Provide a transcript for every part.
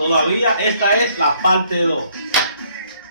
todavía esta es la parte 2.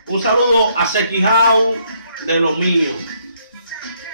Un saludo a Sequijao de los míos,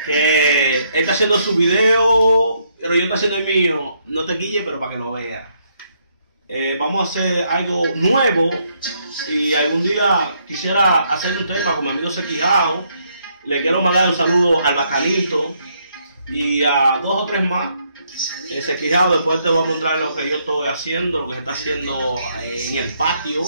que está haciendo su video, pero yo estoy haciendo el mío. No te quille, pero para que lo veas. Eh, vamos a hacer algo nuevo y algún día quisiera hacer un tema con mi amigo Sequijao. Le quiero mandar un saludo al Bacanito y a dos o tres más. Ese Quijado, después te voy a mostrar lo que yo estoy haciendo, lo que se está haciendo en el patio,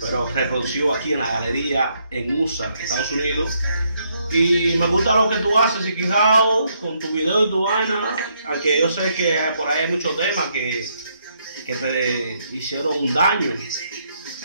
pero reproducido aquí en la galería en USA, Estados Unidos. Y me gusta lo que tú haces, Quijado, con tu video y tu vaina, aunque yo sé que por ahí hay muchos temas que, que te hicieron un daño.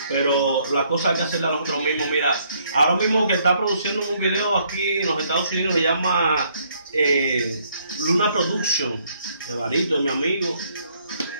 Pero la cosa que hacerla nosotros mismos. Mira, ahora mismo que está produciendo un video aquí en los Estados Unidos se llama eh, Luna Production, Evarito mi amigo.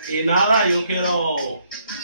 Y nada, yo quiero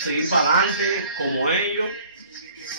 seguir para adelante como ellos,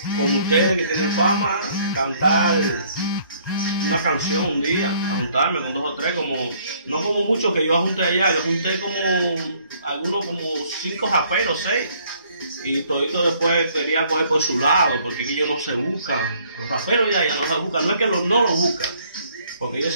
como ustedes que tienen fama, cantar una canción un día, cantarme con dos o tres, como, no como muchos que yo junté allá, yo junté como algunos como cinco raperos, seis. Y todito después quería coger por su lado, porque ellos no se buscan. Los raperos ya, no se buscan, no es que los, no lo buscan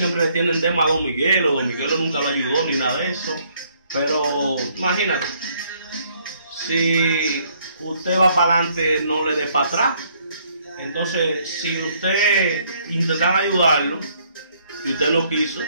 porque ellos siempre tienen tema a Don Miguel, o Don Miguel nunca lo ayudó ni nada de eso. Pero imagínate, si usted va para adelante, no le dé para atrás. Entonces, si usted intenta ayudarlo y usted no quiso,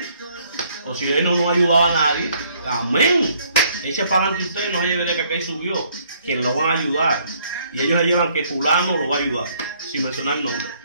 o si él no, no ayudaba a nadie, amén. Eche para adelante usted, no hay que que aquí subió, que lo van a ayudar. Y ellos le llevan que fulano lo va a ayudar, sin mencionar nombre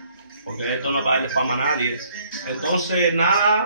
esto no va a fama a nadie. Entonces, nada,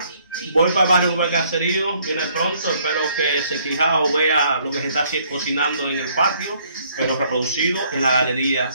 voy para el barrio del caserío, viene pronto, espero que se fija o vea lo que se está cocinando en el patio, pero reproducido en la galería.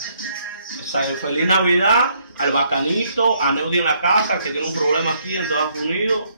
feliz Navidad al bacanito, a Neudi en la casa, que tiene un problema aquí en Estados Unidos.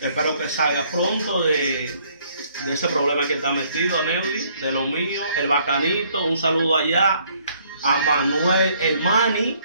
Espero que salga pronto de, de ese problema que está metido a Neudi, de lo mío, el bacanito, un saludo allá a Manuel Hermani,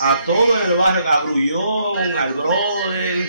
a todo el barrio, a Grullón, al Brother,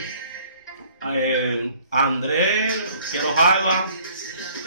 eh, a Andrés, Quiero Jalba,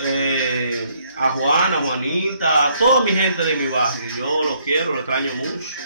eh, a Juana, Juanita, a toda mi gente de mi barrio. Yo los quiero, los extraño mucho.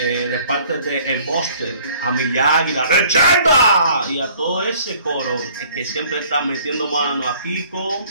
Eh, de parte de El Buster, a Miyagi, la Recheta y a todo ese coro que siempre está metiendo mano a Kiko,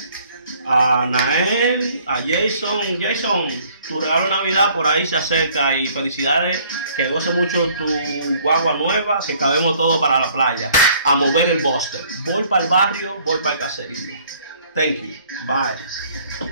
a Nael, a Jason. Jason, tu regalo Navidad por ahí se acerca y felicidades, que goce mucho tu guagua nueva, que cabemos todos para la playa, a mover el Buster. Voy para el barrio, voy para el caserío. Thank you. Bye.